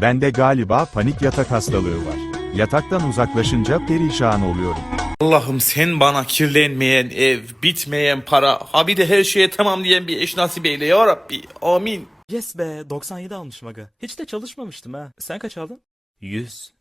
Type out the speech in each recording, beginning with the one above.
Bende galiba panik yatak hastalığı var. Yataktan uzaklaşınca perişan oluyorum. Allah'ım sen bana kirlenmeyen ev, bitmeyen para, ha bir de her şeye tamam diyen bir eş nasip eyle ya Rabbi. Amin. Yes be 97 almışım aga. Hiç de çalışmamıştım ha. Sen kaç aldın? 100.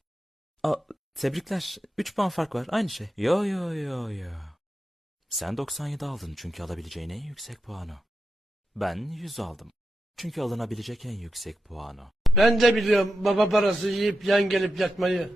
Aa, tebrikler. 3 puan fark var. Aynı şey. Yo yo yo yo. Sen 97 aldın çünkü alabileceğin en yüksek puanı. Ben 100 aldım. Çünkü alınabilecek en yüksek puanı. Ben de biliyorum baba parası yiyip yan gelip yatmayı.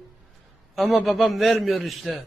Ama babam vermiyor işte.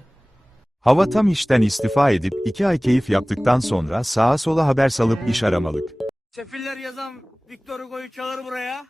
Hava tam işten istifa edip 2 ay keyif yaptıktan sonra sağa sola haber salıp iş aramalık. Sefiller yazan Victor Hugo'yu çağır buraya.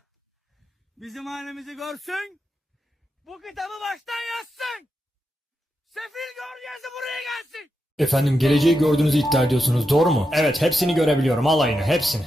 Bizim halimizi görsün. Bu kitabı baştan yazsın. Sefil Georges'i buraya gelsin. Efendim geleceği gördüğünüzü iddia ediyorsunuz doğru mu? Evet hepsini görebiliyorum alayını hepsini.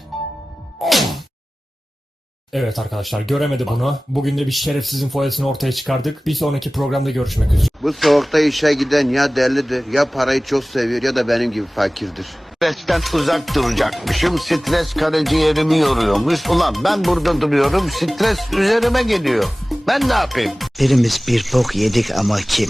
Evet arkadaşlar göremedi bunu. Bugün de bir şerefsizin foyasını ortaya çıkardık. Bir sonraki programda görüşmek üzere. Bu soğukta işe giden ya delidir, ya parayı çok seviyor ya da benim gibi fakirdir. Stresten uzak duracakmışım. Stres karaciğerimi yoruyormuş. Ulan ben burada duruyorum. Stres üzerime geliyor. Ben ne yapayım? Birimiz bir bok yedik ama kim?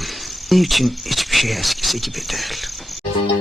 Niçin hiçbir şey eskisi gibi değil?